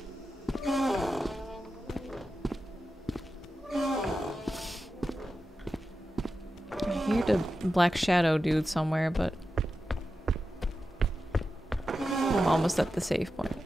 I hear the black shadow dude somewhere, but I'm almost at the save point.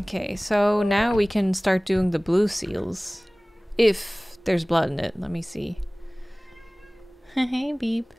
Okay, so now we can start doing the blue seals. If there's blood in it. Let me see. hey, beep.